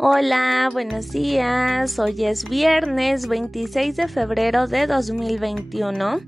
Hola, buenos días. Hoy es viernes 26 de febrero de 2021.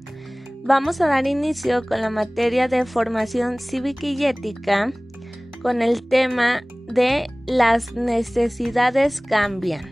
Vamos a dar inicio con la materia de formación cívica y ética con el tema de las necesidades cambian.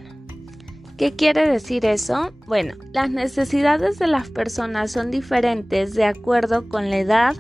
¿Qué quiere decir eso? Bueno, las necesidades de las personas son diferentes de acuerdo con la edad,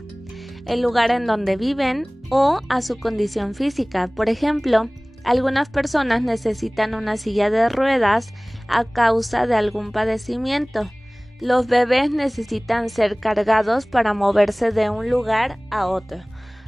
el lugar en donde viven o a su condición física. Por ejemplo, algunas personas necesitan una silla de ruedas a causa de algún padecimiento. Los bebés necesitan ser cargados para moverse de un lugar a otro.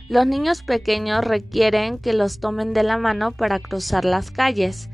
Los niños pequeños requieren que los tomen de la mano para cruzar las calles.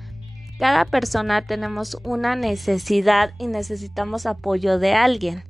Cada persona tenemos una necesidad y necesitamos apoyo de alguien.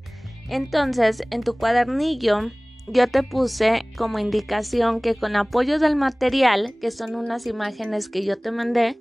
Entonces, en tu cuadernillo yo te puse como indicación que con apoyo del material, que son unas imágenes que yo te mandé,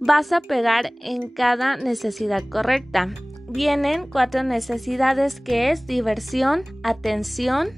vas a pegar en cada necesidad correcta. Vienen cuatro necesidades que es diversión, atención,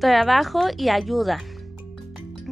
trabajo y ayuda.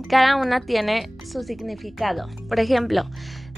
Cada una tiene su significado. Por ejemplo,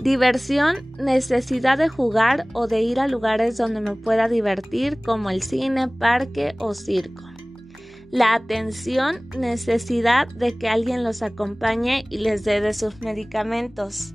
Diversión, necesidad de jugar o de ir a lugares donde me pueda divertir como el cine, parque o circo. La atención, necesidad de que alguien los acompañe y les dé de sus medicamentos.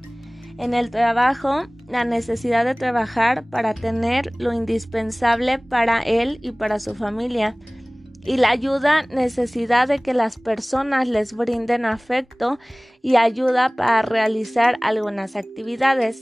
En el trabajo, la necesidad de trabajar para tener lo indispensable para él y para su familia y la ayuda necesidad de que las personas les brinden afecto y ayuda para realizar algunas actividades.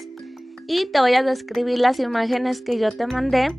Y te voy a describir las imágenes que yo te mandé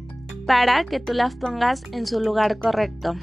para que tú las pongas en su lugar correcto.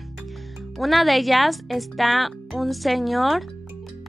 Una de ellas está un señor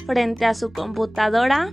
frente a su computadora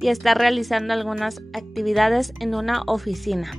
y está realizando algunas actividades en una oficina.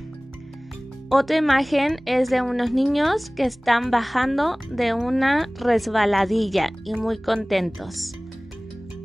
Otra imagen es de unos niños que están bajando de una resbaladilla y muy contentos.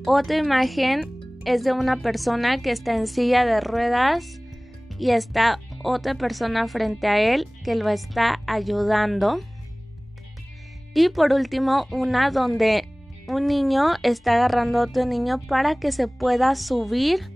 Otra imagen es de una persona que está en silla de ruedas y está otra persona frente a él que lo está ayudando. Y por último, una donde un niño está agarrando a otro niño para que se pueda subir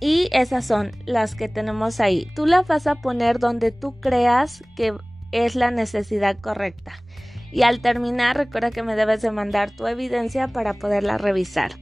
y esas son las que tenemos ahí. Tú las vas a poner donde tú creas que es la necesidad correcta. Y al terminar, recuerda que me debes de mandar tu evidencia para poderla revisar.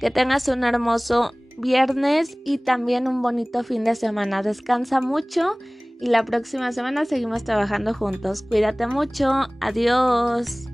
Que tengas un hermoso viernes y también un bonito fin de semana. Descansa mucho y la próxima semana seguimos trabajando juntos. Cuídate mucho. Adiós.